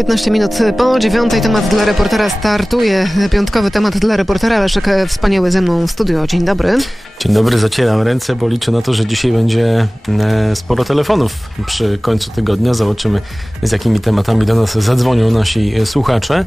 15 minut po dziewiątej temat dla reportera startuje. Piątkowy temat dla reportera. Leszek wspaniały ze mną w studio. Dzień dobry. Dzień dobry, zacieram ręce, bo liczę na to, że dzisiaj będzie e, sporo telefonów przy końcu tygodnia. Zobaczymy, z jakimi tematami do nas zadzwonią nasi e, słuchacze.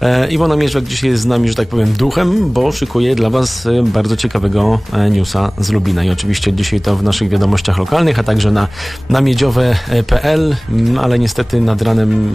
E, Iwona Mierzwak dzisiaj jest z nami, że tak powiem, duchem, bo szykuje dla Was bardzo ciekawego newsa z Lubina. I oczywiście dzisiaj to w naszych wiadomościach lokalnych, a także na, na miedziowe.pl, ale niestety nad ranem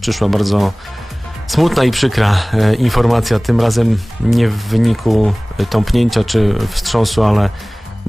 przyszła bardzo Smutna i przykra e, informacja, tym razem nie w wyniku tąpnięcia czy wstrząsu, ale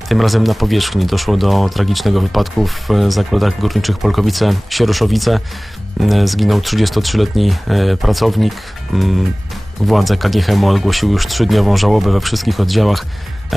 tym razem na powierzchni doszło do tragicznego wypadku w e, zakładach górniczych Polkowice, Sieroszowice. E, Zginął 33-letni e, pracownik. Mm, Władze KGHM ogłosiły już trzydniową żałobę we wszystkich oddziałach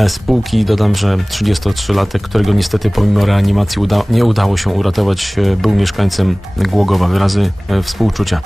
spółki. Dodam, że 33-latek, którego niestety pomimo reanimacji uda nie udało się uratować, był mieszkańcem Głogowa. Wyrazy współczucia.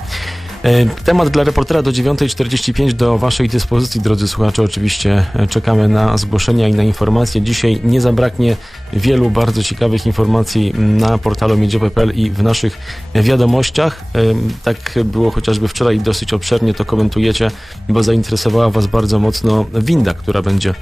E, Temat dla reportera do 9.45 do Waszej dyspozycji, drodzy słuchacze. Oczywiście e, czekamy na zgłoszenia i na informacje. Dzisiaj nie zabraknie wielu bardzo ciekawych informacji na portalu miedziowe.pl i w naszych wiadomościach. E, Tak było chociażby wczoraj dosyć obszernie to komentujecie, bo zainteresowała Was bardzo mocno winda, która będzie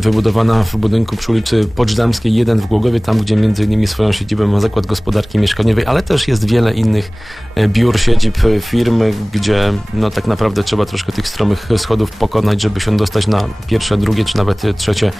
wybudowana w budynku przy ulicy Poczdamskiej 1 w Głogowie, tam gdzie innymi swoją siedzibę ma Zakład Gospodarki Mieszkaniowej, ale też jest wiele innych biur, siedzib firm, gdzie no tak naprawdę trzeba troszkę tych stromych schodów pokonać, żeby się dostać na pierwsze, drugie czy nawet trzecie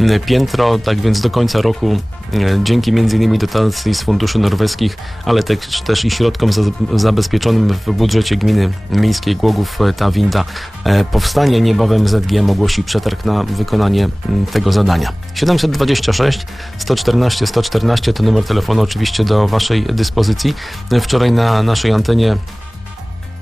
m, piętro. Tak więc do końca roku e, dzięki m.in. dotacji z funduszy norweskich, ale też, też i środkom za, zabezpieczonym w budżecie gminy miejskiej Głogów e, ta winda e, powstanie. Niebawem ZGM ogłosi przetarg na wykonanie m, tego zadania. 726 114 114 to numer telefonu oczywiście do Waszej dyspozycji. Wczoraj na naszej antenie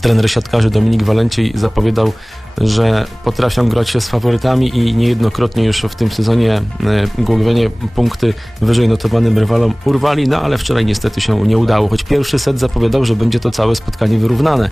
trener siatkarzy Dominik Walenciej zapowiadał, że potrafią grać się z faworytami i niejednokrotnie już w tym sezonie e, Głogowianie punkty wyżej notowanym rywalom urwali, no ale wczoraj niestety się nie udało, choć pierwszy set zapowiadał, że będzie to całe spotkanie wyrównane.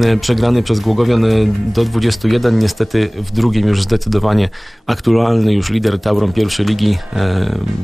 E, Przegrany przez Głogowian e, do 21, niestety w drugim już zdecydowanie aktualny już lider Tauron pierwszej ligi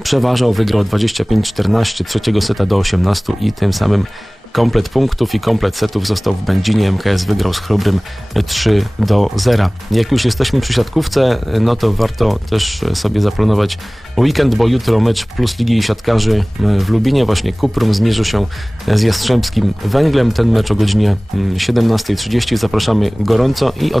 przeważał, wygrał 25-14, trzeciego seta do 18 i tym samym komplet punktów i komplet setów został w Będzinie. MKS wygrał z Chrobrym 3 do 0. Jak już jesteśmy przy siatkówce, no to warto też sobie zaplanować weekend, bo jutro mecz Plus Ligi Siatkarzy w Lubinie. Właśnie Kuprum zmierzy się z Jastrzębskim Węglem. Ten mecz o godzinie 17.30. Zapraszamy gorąco i o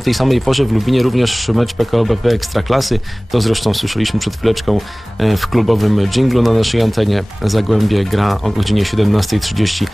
tej samej porze w Lubinie również mecz PKO BP Ekstraklasy. To zresztą słyszeliśmy przed chwileczką e, w klubowym dżinglu na naszej antenie. Zagłębie gra o godzinie 17.30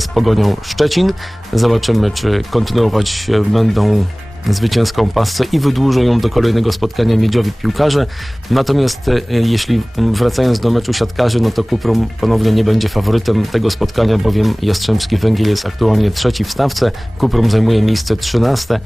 z Pogonią Szczecin. Zobaczymy, czy kontynuować e, będą zwycięską pasce i wydłużą ją do kolejnego spotkania miedziowi piłkarze. Natomiast e, jeśli wracając do meczu siatkarzy, no to Kuprum ponownie nie będzie faworytem tego spotkania, bowiem Jastrzębski Węgiel jest aktualnie trzeci w stawce. Kuprum zajmuje miejsce 13.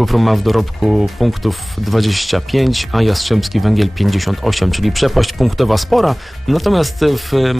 Kuprum ma w dorobku punktów 25, a Jastrzębski Węgiel 58, czyli przepaść punktowa spora. Natomiast w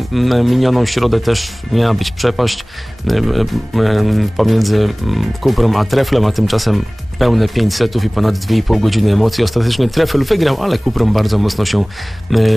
minioną środę też miała być przepaść pomiędzy Kuprum a Treflem, a tymczasem pełne 5 setów i ponad 2,5 godziny emocji. Ostatecznie Trefel wygrał, ale Kuprum bardzo mocno się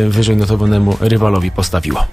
wyżej notowanemu rywalowi postawiło.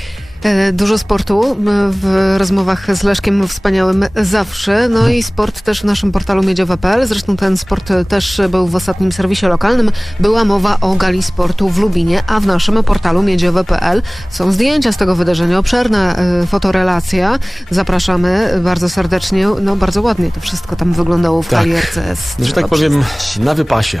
E, Dużo sportu w rozmowach z Leszkiem wspaniałym zawsze. No i sport też w naszym portalu miedziowe.pl. Zresztą ten sport też był w ostatnim serwisie lokalnym. Była mowa o gali sportu w Lubinie, a w naszym portalu miedziowe.pl są zdjęcia z tego wydarzenia. Obszerna e, fotorelacja. Zapraszamy bardzo serdecznie. No bardzo ładnie to wszystko tam wyglądało w Tak. gali RCS. Że tak powiem, przyznać. na wypasie.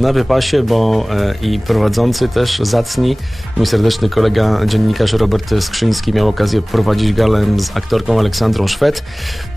Na wypasie, bo e, i prowadzący też zacni, mój serdeczny kolega, dziennikarz Robert Skrzyński miał okazję prowadzić galę z aktorką Aleksandrą Szwed.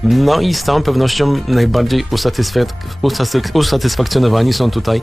No i z całą pewnością najbardziej usatysfak- usatysfakcjonowani są tutaj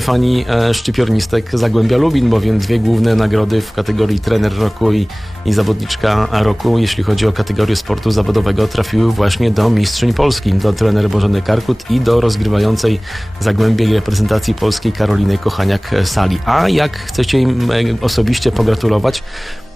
fani e, szczypiornistek Zagłębia Lubin, bowiem dwie główne nagrody w kategorii trener roku i, i zawodniczka roku, jeśli chodzi o kategorię sportu zawodowego, trafiły właśnie do mistrzyń Polski, do trener Bożeny Karkut i do rozgrywającej Zagłębie reprezentacji polskiej Karoliny Kochaniak-Sali. A jak chcecie im e, osobiście pogratulować,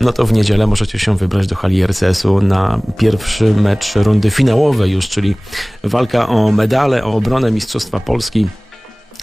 no to w niedzielę możecie się wybrać do hali RCS-u na pierwszy mecz rundy finałowej już, czyli walka o medale, o obronę Mistrzostwa Polski.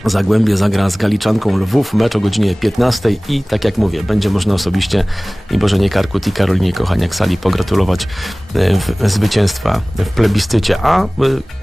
Zagłębie zagra z Galiczanką Lwów, mecz o godzinie 15 i tak jak mówię, będzie można osobiście i Bożenie Karkut i Karolinie Kochaniak-Sali pogratulować e, zwycięstwa w plebiscycie. A e,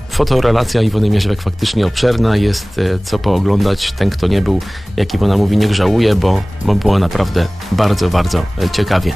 fotorelacja Iwony Mierzwek faktycznie obszerna, jest e, co pooglądać. Ten, kto nie był, jak Iwona mówi, niech żałuje, bo, bo było naprawdę bardzo, bardzo ciekawie.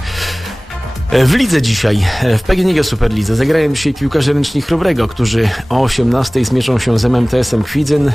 E, W lidze dzisiaj, e, w PGNiG Superlidze zagrają dzisiaj piłkarze ręczni Chrobrego, którzy o 18 zmierzą się z MMTS-em Kwidzyn. E,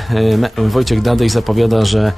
Wojciech Dadej zapowiada, że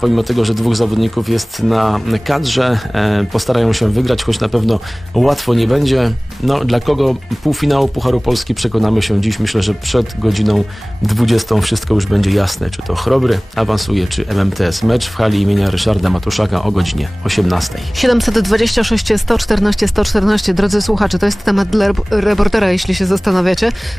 pomimo tego, że dwóch zawodników jest na kadrze, e, postarają się wygrać, choć na pewno łatwo nie będzie. No, dla kogo półfinału Pucharu Polski przekonamy się dziś. Myślę, że przed godziną 20 wszystko już będzie jasne, czy to Chrobry awansuje, czy MMTS. Mecz w hali imienia Ryszarda Matuszaka o godzinie 18. 726 114 114, drodzy słuchacze, to jest temat dla rep- reportera, jeśli się zastanawiacie.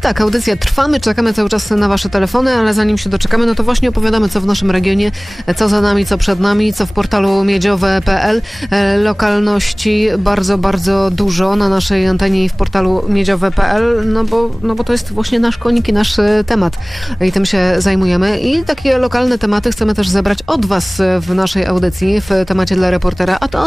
Tak, audycja trwamy, czekamy cały czas na wasze telefony, ale zanim się doczekamy, no to właśnie opowiadamy, co w naszym regionie, co za nami, co przed nami, co w portalu miedziowe.pl. E, Lokalności bardzo, bardzo dużo na naszej antenie i w portalu miedziowe.pl, no bo, no bo to jest właśnie nasz konik i nasz e, temat i tym się zajmujemy. I takie lokalne tematy chcemy też zebrać od was w naszej audycji, w temacie dla reportera, a to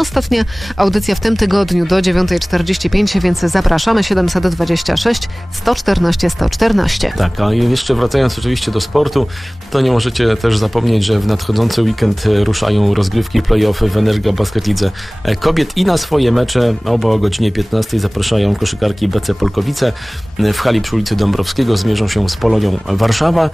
ostatnia audycja w tym tygodniu do 9.45, więc zapraszamy 726 114 114. Tak, a jeszcze wracając oczywiście do sportu, to nie możecie też zapomnieć, że w nadchodzący weekend e, ruszają rozgrywki play-offy w Energa Basket Lidze e, kobiet i na swoje mecze oba o godzinie 15 zapraszają koszykarki BC Polkowice. E, W hali przy ulicy Dąbrowskiego zmierzą się z Polonią Warszawa.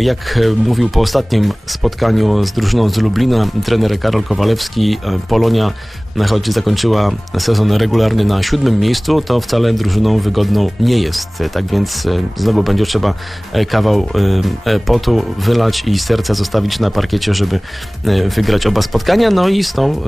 Jak mówił po ostatnim spotkaniu z drużyną z Lublina trener Karol Kowalewski, Polonia choć zakończyła sezon regularny na siódmym miejscu, to wcale drużyną wygodną nie jest. Tak więc znowu będzie trzeba kawał potu wylać i serca zostawić na parkiecie, żeby e, wygrać oba spotkania. No i z tą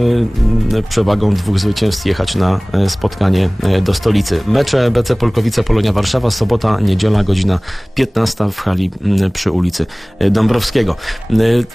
e, przewagą dwóch zwycięstw jechać na e, spotkanie do stolicy. Mecze BC Polkowice, Polonia Warszawa, sobota, niedziela, godzina 15 w hali przy ulicy Dąbrowskiego.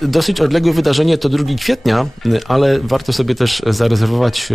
Dosyć odległe wydarzenie to 2 kwietnia, ale warto sobie też zarezerwować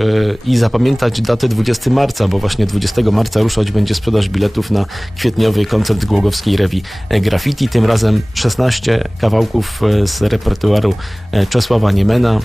i zapamiętać datę 20 marca, bo właśnie 20 marca ruszać będzie sprzedaż biletów na kwietniowy koncert Głogowskiej Rewi Graffiti. Tym razem 16 kawałków z repertuaru e, Czesława Niemena.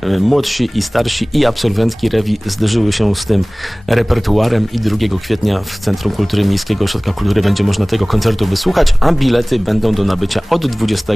E, Młodsi i starsi i absolwentki Rewi zderzyły się z tym repertuarem i 2 kwietnia w Centrum Kultury Miejskiego Ośrodka Kultury będzie można tego koncertu wysłuchać, a bilety będą do nabycia od 20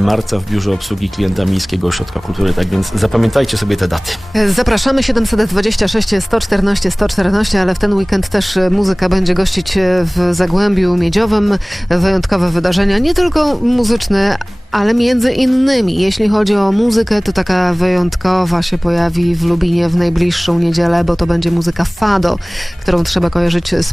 marca w Biurze Obsługi Klienta Miejskiego Ośrodka Kultury. Tak więc zapamiętajcie sobie te daty. Zapraszamy 726 114 114, ale w ten weekend też e, muzyka będzie gościć e, w Zagłębiu Miedziowym. Wyjątkowe wydarzenia, nie tylko muzyczne, ale między innymi, jeśli chodzi o muzykę, to taka wyjątkowa się pojawi w Lubinie w najbliższą niedzielę, bo to będzie muzyka fado, którą trzeba kojarzyć z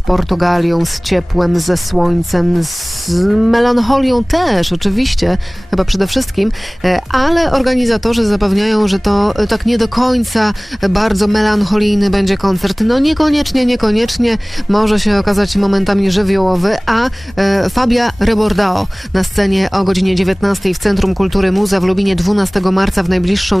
Portugalią, z ciepłem, ze słońcem, z melancholią też, oczywiście, chyba przede wszystkim, e, ale organizatorzy zapewniają, że to e, tak nie do końca bardzo melancholijny będzie koncert. No niekoniecznie, niekoniecznie może się okazać momentami żywiołowy, a e, Fabia Rebordao na scenie o godzinie 19 w Centrum Kultury Muza w Lubinie 12 marca w najbliższą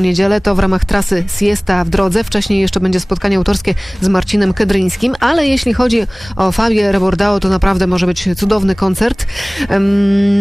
niedzielę. To w ramach trasy Siesta w drodze. Wcześniej jeszcze będzie spotkanie autorskie z Marcinem Kedryńskim, ale jeśli chodzi o Fabię Rebordao, to naprawdę może być cudowny koncert.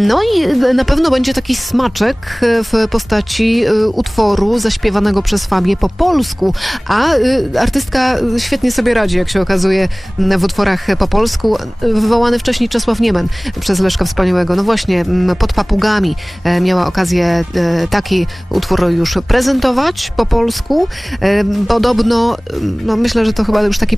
No i na pewno będzie taki smaczek e, w postaci e, utworu zaśpiewanego przez Fabię po polsku, a e, artystka świetnie sobie radzi, jak się okazuje, w utworach po polsku. Wywołany wcześniej Czesław Niemen przez Leszka Wspaniałego. No właśnie, pod papugami. Miała okazję e, taki utwór już prezentować po polsku. E, Podobno, no myślę, że to chyba już taki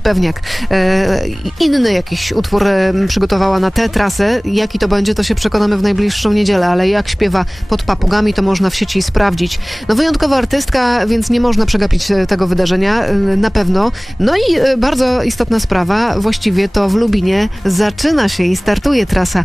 pewniak. E, Inny jakiś utwór przygotowała na tę trasę. Jaki to będzie, to się przekonamy w najbliższą niedzielę, ale jak śpiewa pod papugami, to można w sieci sprawdzić. No wyjątkowa artystka, więc nie można przegapić tego wydarzenia, na pewno. No i bardzo istotna sprawa, właściwie to w Lubinie zaczyna się i startuje trasa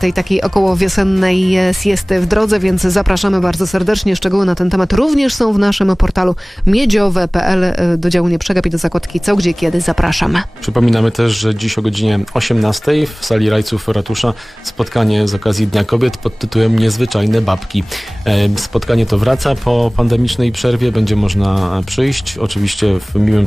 tej takiej około wiosennej e, w drodze, więc zapraszamy bardzo serdecznie. Szczegóły na ten temat również są w naszym portalu miedziowe.pl do działu nie przegap i do zakładki co, gdzie, kiedy. Zapraszam. Przypominamy też, że dziś o godzinie 18 w sali Rajców Ratusza spotkanie z okazji Dnia Kobiet pod tytułem Niezwyczajne Babki. E, Spotkanie to wraca po pandemicznej przerwie. Będzie można przyjść, oczywiście w miłym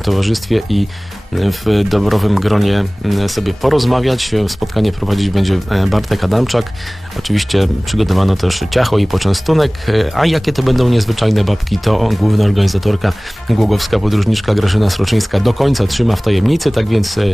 towarzystwie i w dobrowym gronie m, sobie porozmawiać. Spotkanie prowadzić będzie e, Bartek Adamczak. Oczywiście przygotowano też ciacho i poczęstunek. E, A jakie to będą niezwyczajne babki, to główna organizatorka głogowska podróżniczka Grażyna Sroczyńska do końca trzyma w tajemnicy. Tak więc e,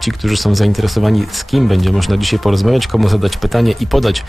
ci, którzy są zainteresowani, z kim będzie można dzisiaj porozmawiać, komu zadać pytanie i podać,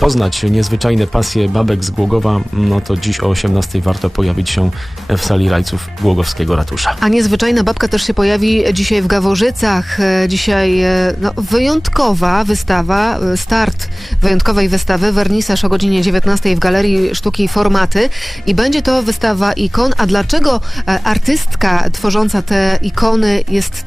poznać niezwyczajne pasje babek z Głogowa, no to dziś o 18 warto pojawić się w sali rajców Głogowskiego Ratusza. A niezwyczajna babka też się pojawi dzisiaj w Gaworzycach. E, Dzisiaj e, no, wyjątkowa wystawa, e, start wyjątkowej wystawy, wernisaż o godzinie 19 w Galerii Sztuki i Formaty. I będzie to wystawa ikon. A dlaczego artystka tworząca te ikony jest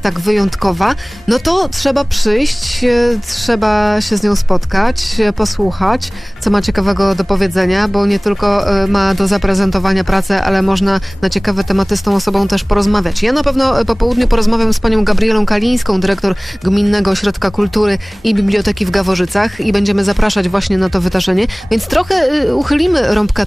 tak wyjątkowa? No to trzeba przyjść, trzeba się z nią spotkać, posłuchać, co ma ciekawego do powiedzenia, bo nie tylko ma do zaprezentowania pracę, ale można na ciekawe tematy z tą osobą też porozmawiać. Ja na pewno po południu porozmawiam z panią Gabrielą Kalińską, dyrektor Gminnego Ośrodka Kultury i Biblioteki w Gaworzycach i będziemy zapraszać właśnie na to wydarzenie, więc trochę e, uchylimy rąbka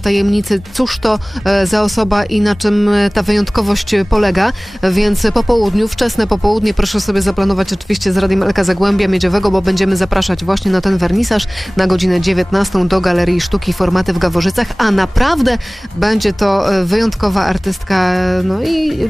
tajemnicy, cóż to e, za osoba i na czym e, ta wyjątkowość polega, więc po południu, wczesne popołudnie proszę sobie zaplanować oczywiście z Radiem Elka Zagłębia Miedziowego, bo będziemy zapraszać właśnie na ten wernisaż na godzinę 19 do Galerii Sztuki Formaty w Gaworzycach, a naprawdę będzie to e, wyjątkowa artystka, no i e,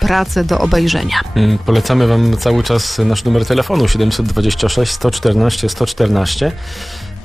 prace do obejrzenia. Mm, Polecamy Wam cały czas nasz numer telefonu 726 114 114.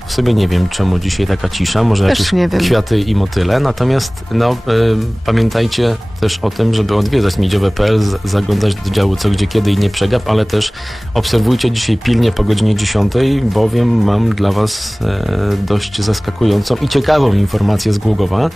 W sobie nie wiem, czemu dzisiaj taka cisza, może Też jakieś kwiaty i motyle. Natomiast no, y, pamiętajcie też o tym, żeby odwiedzać miedziowe.pl, zaglądać do działu co, gdzie, kiedy i nie przegap, ale też obserwujcie dzisiaj pilnie po godzinie 10, bowiem mam dla Was e, dość zaskakującą i ciekawą informację z Głogowa.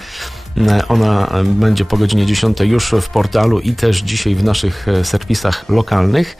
Ona e, będzie po godzinie 10 już w portalu i też dzisiaj w naszych e, serwisach lokalnych.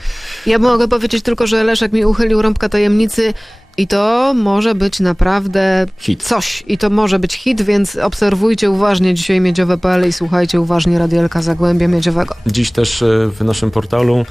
Ja mogę powiedzieć tylko, że Leszek mi uchylił rąbka tajemnicy i to może być naprawdę Hit. coś. I to może być hit, więc obserwujcie uważnie dzisiaj miedziowe.pl i słuchajcie uważnie Radielka Zagłębia Miedziowego. Dziś też e, w naszym portalu,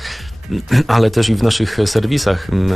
ale też i w naszych serwisach m, e,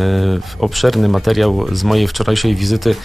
obszerny materiał z mojej wczorajszej wizyty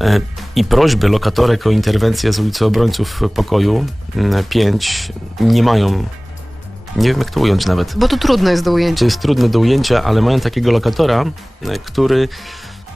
e, i prośby lokatorek o interwencję z ulicy Obrońców Pokoju 5 nie mają, nie wiem jak to ująć nawet, Bo to trudno jest do ujęcia. to jest trudne do ujęcia, ale mają takiego lokatora, e, który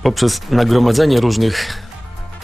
poprzez nagromadzenie różnych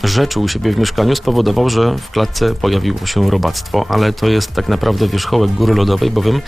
rzeczy u siebie w mieszkaniu spowodował, że w klatce pojawiło się robactwo, ale to jest tak naprawdę wierzchołek góry lodowej, bowiem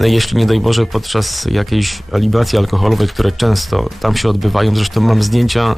jeśli nie daj Boże podczas jakiejś libacji alkoholowej, które często tam się odbywają, zresztą mam zdjęcia e,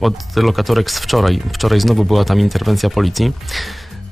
od lokatorek z wczoraj, wczoraj znowu była tam interwencja policji,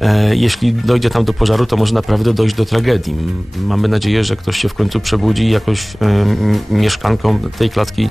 E, Jeśli dojdzie tam do pożaru, to może naprawdę dojść do tragedii. Mamy nadzieję, że ktoś się w końcu przebudzi i jakoś e, mieszkankom tej klatki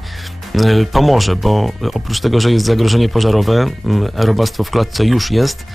pomoże, bo oprócz tego, że jest zagrożenie pożarowe, m, robactwo w klatce już jest,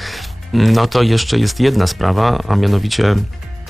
m, no to jeszcze jest jedna sprawa, a mianowicie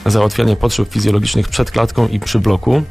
załatwianie potrzeb fizjologicznych przed klatką i przy bloku.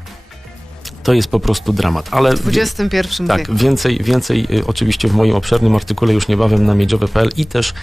To jest po prostu dramat. Ale W XXI tak, wieku. więcej, więcej y, oczywiście w moim obszernym artykule już niebawem na miedziowe.pl i też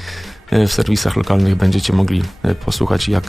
y, w serwisach lokalnych będziecie mogli y, posłuchać, jak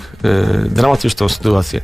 y, dramatyczną sytuację y,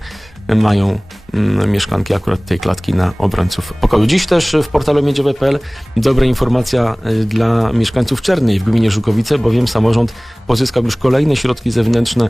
mają mm, mieszkanki akurat tej klatki na obrońców pokoju. Dziś też w portalu miedziowe.pl dobra informacja y, dla mieszkańców Czernej w gminie Żukowice, bowiem samorząd pozyskał już kolejne środki zewnętrzne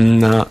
na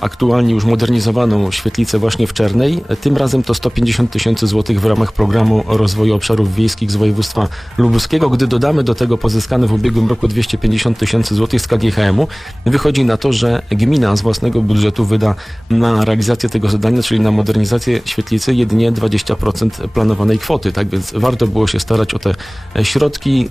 aktualnie już modernizowaną świetlicę właśnie w Czernej. Tym razem to 150 tysięcy złotych w ramach programu rozwoju obszarów wiejskich z województwa lubuskiego. Gdy dodamy do tego pozyskane w ubiegłym roku 250 tysięcy złotych z KGHM-u, wychodzi na to, że gmina z własnego budżetu wyda na realizację tego zadania, czyli na modernizację świetlicy jedynie 20% planowanej kwoty. Tak więc warto było się starać o te e, środki.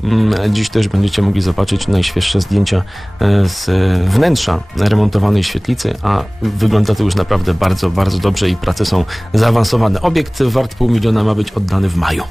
Mm, Dziś też będziecie mogli zobaczyć najświeższe zdjęcia e, z e, wnętrza remontowanej świetlicy, a wygląda to już naprawdę bardzo, bardzo dobrze i prace są zaawansowane. Obiekt wart pół miliona ma być oddany w maju.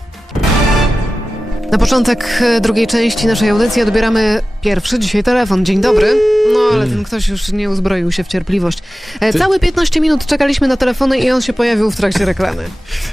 Na początek e, drugiej części naszej audycji odbieramy pierwszy dzisiaj telefon. Dzień dobry. No ale ten ktoś już nie uzbroił się w cierpliwość. E, Ty- Całe 15 minut czekaliśmy na telefony i on się pojawił w trakcie reklamy.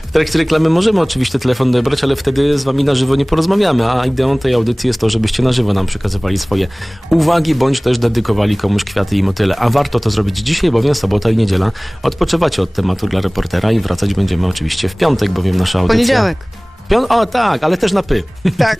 W trakcie reklamy możemy oczywiście telefon odebrać, ale wtedy z wami na żywo nie porozmawiamy, a ideą tej audycji jest to, żebyście na żywo nam przekazywali swoje uwagi, bądź też dedykowali komuś kwiaty i motyle. A warto to zrobić dzisiaj, bowiem sobota i niedziela odpoczywacie od tematu dla reportera i wracać będziemy oczywiście w piątek, bowiem nasza audycja... Poniedziałek. Pią... O tak, ale też na py. Tak.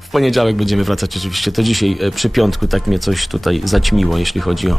W poniedziałek będziemy wracać oczywiście. To dzisiaj e, przy piątku tak mnie coś tutaj zaćmiło, jeśli chodzi o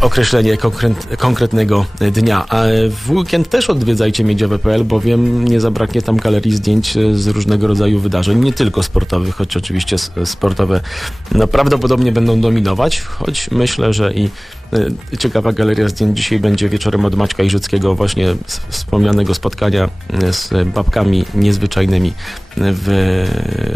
określenie konkret, konkretnego dnia. A w weekend też odwiedzajcie miedziowe.pl, bowiem nie zabraknie tam galerii zdjęć e, z różnego rodzaju wydarzeń, nie tylko sportowych, choć oczywiście sportowe no, prawdopodobnie będą dominować, choć myślę, że i e, ciekawa galeria zdjęć dzisiaj będzie wieczorem od Maćka Iżyckiego, właśnie z wspomnianego spotkania e, z babkami niezwyczajnymi w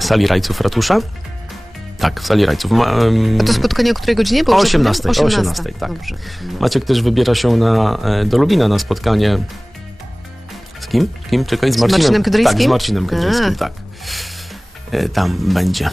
sali rajców ratusza. Tak, w sali rajców. Ma, em, A to spotkanie o której godzinie? Bo O już 18, zapomniałam? o 18, tak. Dobrze. Maciek też wybiera się na, e, do Lubina na spotkanie z kim? Z kim? Czekaj, z Z Marcinem. Marcinem Kedryńskim? Tak, z Marcinem Kedryńskim, A. tak. E, Tam będzie.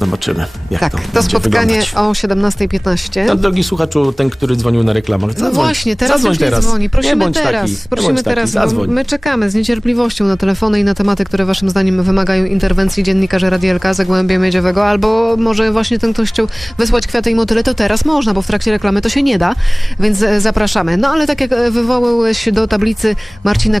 Zobaczymy, jak Tak, to to, spotkanie wyglądać. o 17.15. No, drogi słuchaczu, ten, który dzwonił na reklamach, No zadzwoń. właśnie, teraz zadzwoń teraz. dzwoni. nie Prosimy bądź teraz. taki, Prosimy taki, teraz. Zadzwoń. my czekamy z niecierpliwością na telefony i na tematy, które waszym zdaniem wymagają interwencji dziennikarzy Radielka Zagłębia Miedziowego, albo może właśnie ten ktoś chciał wysłać kwiaty i motyle, to teraz można, bo w trakcie reklamy to się nie da, więc e, zapraszamy. No ale tak jak e, wywołałeś do tablicy Marcina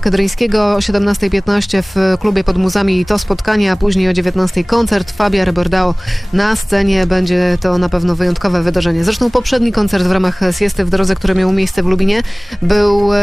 Kedryńskiego o 17.15 w klubie pod muzami to spotkanie, a później o 19.00 koncert Fabia Rebordao na scenie. Będzie to na pewno wyjątkowe wydarzenie. Zresztą poprzedni koncert w ramach Siesty w drodze, który miał miejsce w Lubinie, był e,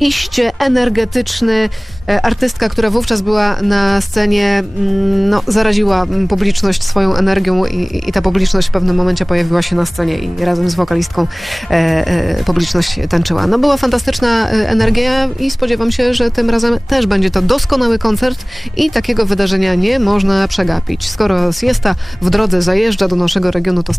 iście energetyczny. E, Artystka, która wówczas była na scenie, mm, no, zaraziła mm, publiczność swoją energią i, i ta publiczność w pewnym momencie pojawiła się na scenie i razem z wokalistką e, e, publiczność tańczyła. No była fantastyczna energia i spodziewam się, że tym razem też będzie to doskonały koncert i takiego wydarzenia nie można przegapić. Skoro siesta w drodze zajeżdża do naszego regionu, to z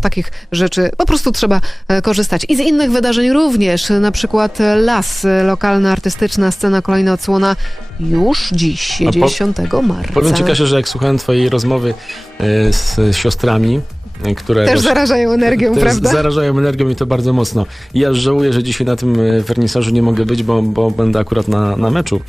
takich rzeczy po prostu trzeba korzystać. I z innych wydarzeń również, na przykład Las, lokalna artystyczna scena, kolejna odsłona już dziś, A po- 10 marca. Powiem ci, Kasia, że jak słuchałem twojej rozmowy e, z siostrami, e, które... Też właśnie- zarażają energią, Też prawda? Zarażają energią i to bardzo mocno. I ja żałuję, że dzisiaj na tym e, wernisażu nie mogę być, bo, bo będę akurat na, na meczu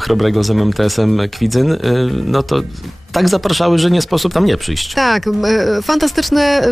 Chrobrego z MMTS-em Kwidzyn. E, no to tak zapraszały, że nie sposób tam nie przyjść. Tak, e, fantastyczne,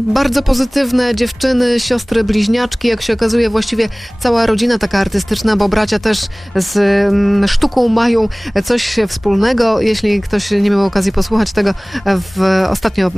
bardzo pozytywne dziewczyny, siostry, bliźniaczki, jak się okazuje właściwie cała rodzina taka artystyczna, bo bracia też z sztuką mają coś wspólnego. Jeśli ktoś nie miał okazji posłuchać tego, e, w, ostatnio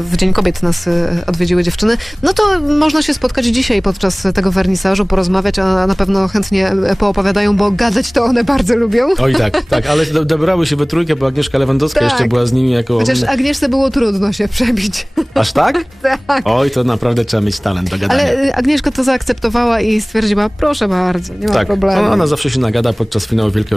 w Dzień Kobiet nas e, odwiedziły dziewczyny, no to można się spotkać dzisiaj podczas tego wernisażu, porozmawiać, a na pewno chętnie e, poopowiadają, bo gadać to one bardzo lubią. Oj tak, tak, ale do, dobrały się we trójkę, bo Agnieszka Lewandowska Tak. jeszcze była z nimi jako... Chociaż Agnieszce było trudno się przebić. Aż tak? tak. Oj, to naprawdę trzeba mieć talent do gadania. Ale y, Agnieszka to zaakceptowała i stwierdziła, proszę bardzo, nie ma Tak, problemu. ona, ona zawsze się nagada podczas finału Wielkiej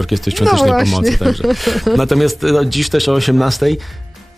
Orkiestry Świątecznej No. Pomocy. Także. Natomiast no, dziś też o 18.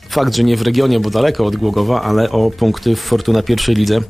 Fakt, że nie w regionie, bo daleko od Głogowa, ale o punkty w Fortuna pierwszej lidze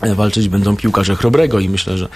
walczyć będą piłkarze Chrobrego i myślę, że,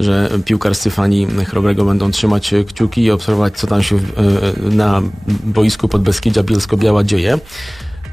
że piłkarscy fani Chrobrego będą trzymać e, kciuki i obserwować, co tam się e, na boisku pod Beskidzia Bielsko-Biała dzieje.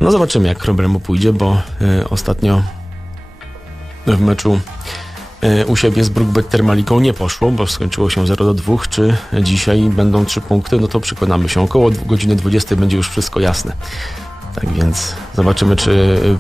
No zobaczymy, jak Chrobremu pójdzie, bo e, ostatnio w meczu e, u siebie z Brookbet Termaliką nie poszło, bo skończyło się 0 do 2. Czy dzisiaj będą trzy punkty? No to przekonamy się. Około godziny 20 będzie już wszystko jasne. Tak więc zobaczymy, czy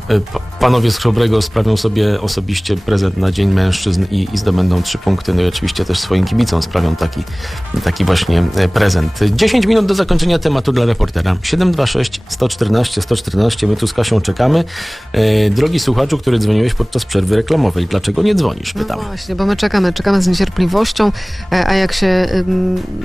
y, y, pa- panowie z Chrobrego sprawią sobie osobiście prezent na Dzień Mężczyzn i, i zdobędą trzy punkty. No i oczywiście też swoim kibicom sprawią taki, taki właśnie e, prezent. 10 minut do zakończenia tematu dla reportera. 726 114 114. My tu z Kasią czekamy. Drogi słuchaczu, który dzwoniłeś podczas przerwy reklamowej, dlaczego nie dzwonisz? No Pytam. właśnie, bo my czekamy, czekamy z niecierpliwością, e, a jak się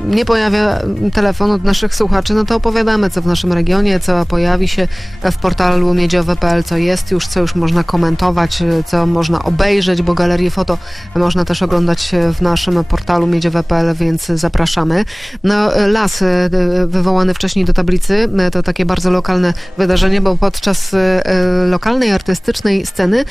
nie pojawia telefon od naszych słuchaczy, no to opowiadamy, co w naszym regionie, co pojawi się w portalu miedziowe.pl, co jest już, co już można komentować, co można obejrzeć, bo galerię foto można też oglądać w naszym portalu miedziowe.pl, więc zapraszamy. No, las e, wywołany wcześniej do tablicy, e, to takie bardzo lokalne wydarzenie, bo podczas e, lokalnej artystycznej sceny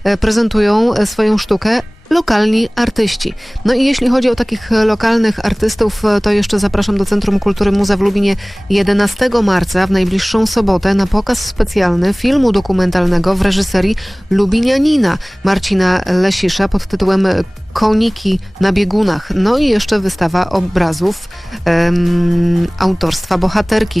prezentują swoją sztukę lokalni artyści. No i jeśli chodzi o takich e, lokalnych artystów, e, to jeszcze zapraszam do Centrum Kultury Muza w Lubinie 11 marca, w najbliższą sobotę, na pokaz specjalny filmu dokumentalnego w reżyserii Lubinianina Marcina Lesisza pod tytułem Koniki na biegunach. No i jeszcze wystawa obrazów em, autorstwa bohaterki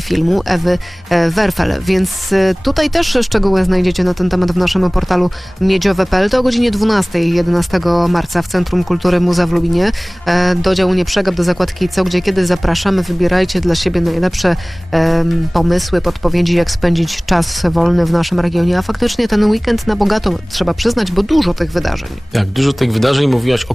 filmu Ewy e, Werfel. Więc e, tutaj też szczegóły znajdziecie na ten temat w naszym portalu miedziowe.pl. To o godzinie 12 11 marca w Centrum Kultury Muza w Lubinie. E, Do działu Nie Przegap, do zakładki Co, Gdzie, Kiedy zapraszamy. Wybierajcie dla siebie najlepsze em, pomysły, podpowiedzi, jak spędzić czas wolny w naszym regionie. A faktycznie ten weekend na bogato trzeba przyznać, bo dużo tych wydarzeń. Jak dużo tych wydarzeń mówiłaś o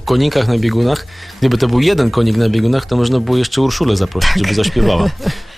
konikach na biegunach. Gdyby to był jeden konik na biegunach, to można było jeszcze Urszulę zaprosić, żeby zaśpiewała.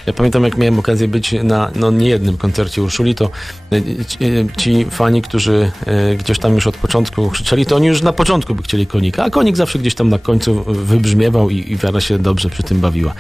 Ja pamiętam, jak miałem okazję być na no, niejednym koncercie Urszuli, to e, ci, e, ci fani, którzy e, gdzieś tam już od początku krzyczeli, to oni już na początku by chcieli konika, a konik zawsze gdzieś tam na końcu wybrzmiewał i, i wiara się dobrze przy tym bawiła.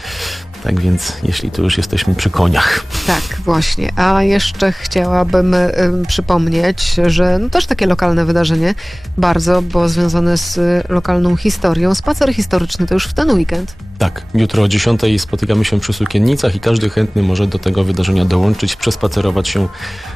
Tak więc, jeśli tu już jesteśmy przy koniach. Tak, właśnie. A jeszcze chciałabym ym, przypomnieć, że no też takie lokalne wydarzenie, bardzo, bo związane z y, lokalną historią. Spacer historyczny to już w ten weekend. Tak, jutro o 10 spotykamy się przy Sukiennicach i każdy chętny może do tego wydarzenia dołączyć, przespacerować się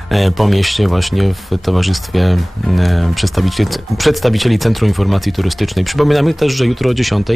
e, po mieście właśnie w towarzystwie e, przedstawicieli, przedstawicieli Centrum Informacji Turystycznej. Przypominamy też, że jutro o 10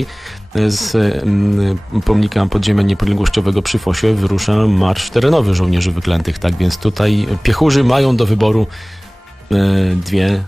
z mm, pomnika podziemia niepodległościowego przy Fosie wyrusza Marsz Terenowy Żołnierzy Wyklętych. Tak więc tutaj piechurzy mają do wyboru e, dwie,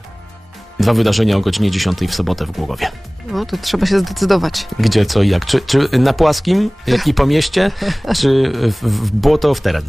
dwa wydarzenia o godzinie 10 w sobotę w Głogowie. No, to trzeba się zdecydować. Gdzie, co i jak? Czy, czy na płaskim, jak i po mieście, czy w, w błoto, w teren?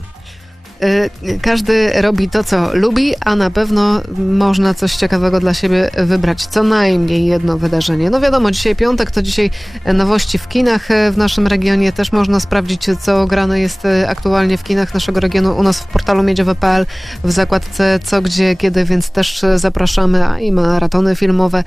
Y, Każdy robi to, co lubi, a na pewno można coś ciekawego dla siebie wybrać. Co najmniej jedno wydarzenie. No wiadomo, dzisiaj piątek, to dzisiaj nowości w kinach e, w naszym regionie. Też można sprawdzić, co grane jest e, aktualnie w kinach naszego regionu u nas w portalu miedziowe.pl w zakładce co, gdzie, kiedy, więc też zapraszamy. A i maratony filmowe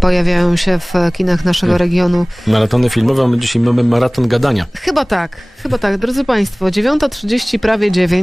pojawiają się w kinach naszego Hmm. regionu. Maratony filmowe, a my dzisiaj mamy maraton gadania. Chyba tak, chyba tak. Drodzy Państwo, 9.30, prawie 9.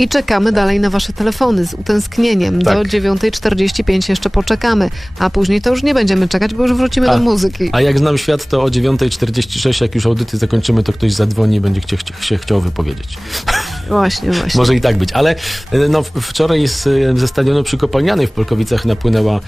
I czekamy dalej na Wasze telefony z utęsknieniem. Do Tak. 9.45 jeszcze poczekamy, a później to już nie będziemy czekać, bo już wrócimy A- do muzyki. A jak znam świat, to o 9.46, jak już audyty zakończymy, to ktoś zadzwoni i będzie chcie, się chciał wypowiedzieć. Właśnie, właśnie. Może i tak być, ale e, no, wczoraj z, e, ze stadionu przy Kopalnianej w Polkowicach napłynęła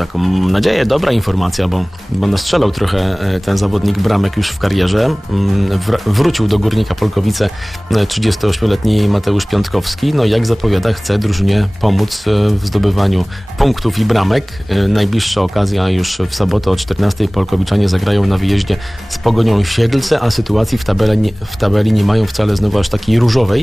taką mam nadzieję, dobra informacja, bo, bo nastrzelał trochę e, ten zawodnik bramek już w karierze. Mm, wr- wrócił do Górnika Polkowice e, 38-letni Mateusz Piątkowski. No jak zapowiada, chce drużynie pomóc e, w zdobywaniu punktów i bramek. E, Najbliższa okazja już w sobotę o 14 Polkowiczanie zagrają na wyjeździe z Pogonią Siedlce, a sytuacji w tabeli, w tabeli nie mają wcale znowu aż takiej różowej,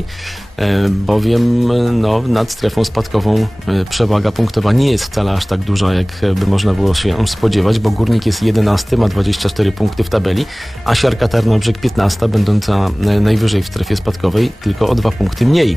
e, bowiem e, no, nad strefą spadkową e, przewaga punktowa nie jest wcale aż tak duża, jak e, by można było się spodziewać, bo Górnik jest 11, ma 24 punkty w tabeli, a Siarka Tarnobrzeg 15, będąca najwyżej w strefie spadkowej, tylko o dwa punkty mniej.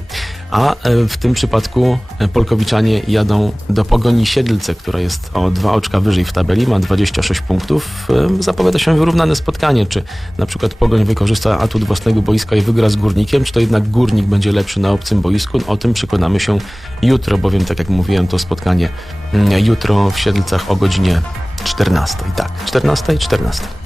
A e, w tym przypadku e, Polkowiczanie jadą do Pogoni Siedlce, która jest o dwa oczka wyżej w tabeli, ma 26 punktów. E, Zapowiada się wyrównane spotkanie, czy na przykład Pogoń wykorzysta atut własnego boiska i wygra z Górnikiem, czy to jednak Górnik będzie lepszy na obcym boisku. O tym przekonamy się jutro, bowiem tak jak mówiłem, to spotkanie mm, jutro w Siedlcach o godzinie 14. Tak, 14 i 14.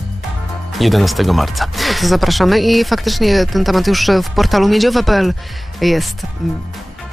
11 marca. To zapraszamy i faktycznie ten temat już w portalu miedziowe.pl jest.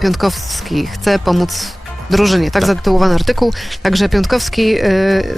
Piątkowski chce pomóc drużynie. Tak, Tak. zatytułowany artykuł. Także Piątkowski y,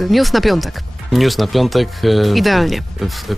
news na piątek. News na piątek. e, Idealnie.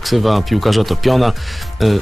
ksywa piłkarza to Piona. E,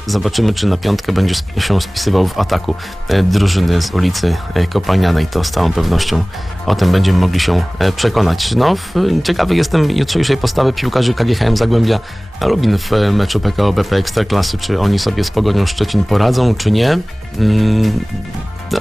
Zobaczymy, czy na piątkę będzie się spisywał w ataku e, drużyny z ulicy Kopalnianej. To z całą pewnością o tym będziemy mogli się przekonać. No, ciekawy jestem jutrzejszej postawy piłkarzy KGHM Zagłębia Lubin w meczu PKO BP Ekstraklasy. Czy oni sobie z Pogonią Szczecin poradzą, czy nie?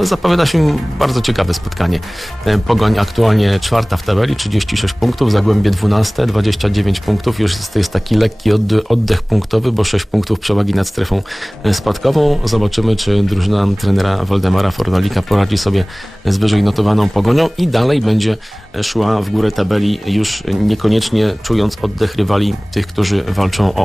No, Zapowiada się bardzo ciekawe spotkanie. E, Pogoń aktualnie czwarta w tabeli, 36 punktów, Zagłębie 12, 29 punktów. Już jest, to jest taki lekki odde- oddech punktowy, bo 6 punktów przewagi nad strefą e, spadkową. Zobaczymy, czy drużyna trenera Waldemara Fornalika poradzi sobie z wyżej notowaną Pogonią i dalej będzie szła w górę tabeli, już niekoniecznie czując oddech rywali, tych, którzy walczą o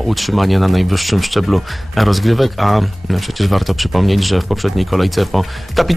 utrzymanie na najwyższym szczeblu rozgrywek, a no, przecież warto przypomnieć, że w poprzedniej kolejce po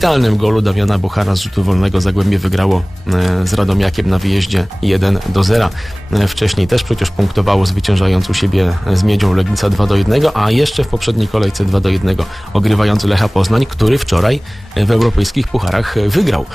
kapitalnym golu Damiana Buchara z rzutu wolnego Zagłębie wygrało e, z Radomiakiem na wyjeździe 1 do 0. E, Wcześniej też przecież punktowało zwyciężając u siebie z Miedzią Legnica 2 do 1, a jeszcze w poprzedniej kolejce 2 do 1 ogrywając Lecha Poznań, który wczoraj w europejskich pucharach e, wygrał.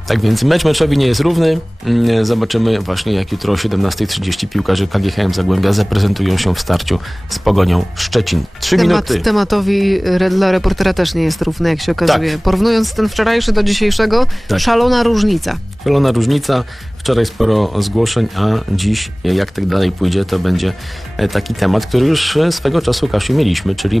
Tak więc mecz meczowi nie jest równy. Mm, Zobaczymy właśnie jak jutro o 17.30 piłkarze KGHM Zagłębia zaprezentują się w starciu z Pogonią Szczecin. Trzy Temat minuty. tematowi dla reportera też nie jest równy, jak się okazuje. Porównując ten wczorajszy do dzisiejszego, Tak. szalona różnica. Zielona różnica. Wczoraj sporo zgłoszeń, a dziś, jak tak dalej pójdzie, to będzie e, taki temat, który już e, swego czasu, Kasiu, mieliśmy, czyli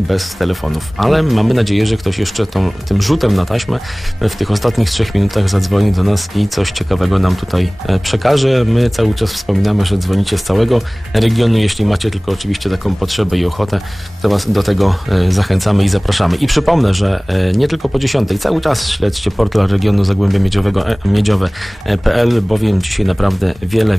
bez telefonów. Ale mamy nadzieję, że ktoś jeszcze tą, tym rzutem na taśmę e, w tych ostatnich trzech minutach zadzwoni do nas i coś ciekawego nam tutaj przekaże. My cały czas wspominamy, że dzwonicie z całego regionu. Jeśli macie tylko oczywiście taką potrzebę i ochotę, to Was do tego zachęcamy i zapraszamy. I przypomnę, że nie tylko po 10, cały czas śledźcie portal regionu Zagłębia Miedziowego, e, miedziowe.pl, bowiem dzisiaj naprawdę wiele,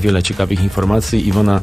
wiele ciekawych informacji. Iwona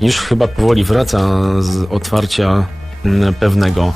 już chyba powoli wraca z otwarcia mm, pewnego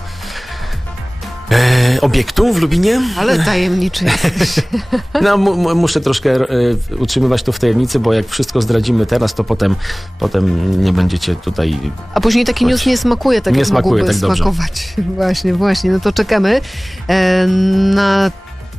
e, obiektu w Lubinie. Ale tajemniczy jesteś. No, mu, mu, muszę troszkę e, utrzymywać to w tajemnicy, bo jak wszystko zdradzimy teraz, to potem, potem nie będziecie tutaj A później taki news nie smakuje tak, Nie jak smakuje tak dobrze. smakować. Właśnie, właśnie. No to czekamy e, na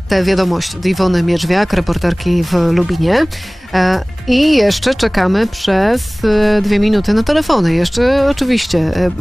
tę wiadomość od Iwony Mierzwiak, reporterki w Lubinie. E, I jeszcze czekamy przez e, dwie minuty na telefony. Jeszcze oczywiście e,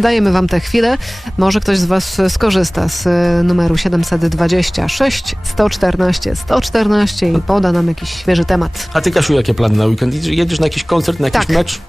dajemy Wam tę chwilę. Może ktoś z Was skorzysta z numeru 726 114 114 i poda nam jakiś świeży temat. A ty, Kasiu, jakie plany na weekend? Jedziesz na jakiś koncert, na jakiś Tak. mecz?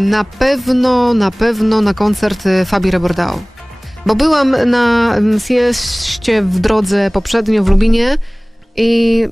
Na pewno, na pewno na koncert Fabi Rebordao. Bo byłam na mm, sieście w drodze poprzednio w Lubinie i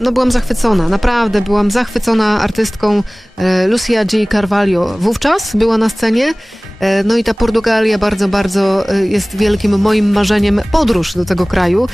no byłam zachwycona, naprawdę byłam zachwycona artystką e, Lucia G. Carvalho. Wówczas była na scenie, e, no i ta Portugalia bardzo, bardzo e, jest wielkim moim marzeniem podróż do tego kraju.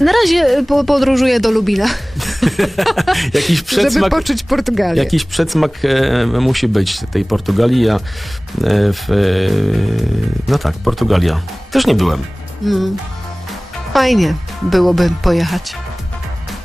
Na razie po- podróżuję do Lubina, Jakiś żeby przedsmak, poczuć Portugalię. jakiś przedsmak e, musi być tej Portugalii. Ja e, w, e, no tak, Portugalia. Też nie byłem. Mm. Fajnie byłoby pojechać.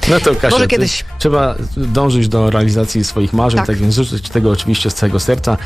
No to Kasia, Może kiedyś. Trzeba dążyć do realizacji swoich marzeń, tak, Tak. więc życzę Ci tego oczywiście z całego serca,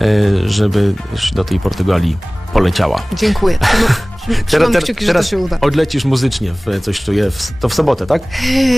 e, żeby do tej Portugalii poleciała. Dziękuję. Teraz- kciuki, teraz się uda. Odlecisz muzycznie, w coś czuję, w, to w sobotę, tak?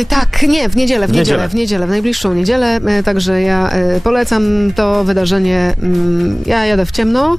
E, tak, nie, w niedzielę, w W niedzielę, niedzielę. w niedzielę, w najbliższą niedzielę. E, także ja e, polecam to wydarzenie. Mm, ja jadę w ciemno,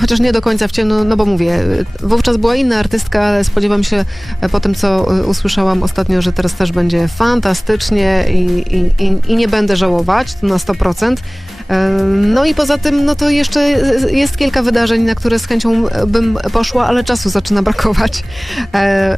chociaż nie do końca w ciemno, no bo mówię, wówczas była inna artystka, ale spodziewam się po tym, co usłyszałam ostatnio, że teraz też będzie fantastycznie i, i, i, i nie będę żałować, to na 100%. No i poza tym, no to jeszcze jest kilka wydarzeń, na które z chęcią bym poszła, ale czasu zaczyna brakować. E,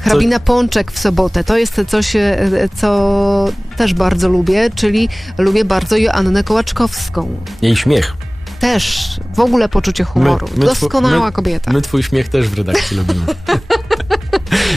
Hrabina Pączek w sobotę, to jest coś, e, co też bardzo lubię, czyli lubię bardzo Joannę Kołaczkowską. Jej śmiech. Też w ogóle poczucie humoru. My- my Doskonała my- kobieta. My twój śmiech też w redakcji lubimy.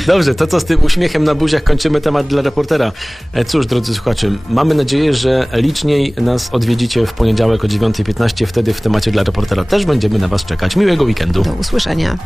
Dobrze, to co z tym uśmiechem na buziach kończymy temat dla reportera. E, Cóż, drodzy słuchacze, mamy nadzieję, że liczniej nas odwiedzicie w poniedziałek o 9.15. Wtedy w temacie dla reportera też będziemy na Was czekać. Miłego weekendu. Do usłyszenia.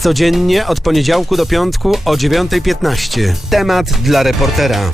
Codziennie od poniedziałku do piątku o 9.15. Temat dla reportera.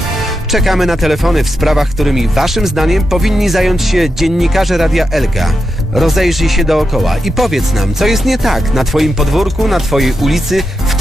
Czekamy na telefony w sprawach, którymi Waszym zdaniem powinni zająć się dziennikarze Radia Elka. Rozejrzyj się dookoła i powiedz nam, co jest nie tak na Twoim podwórku, na Twojej ulicy, w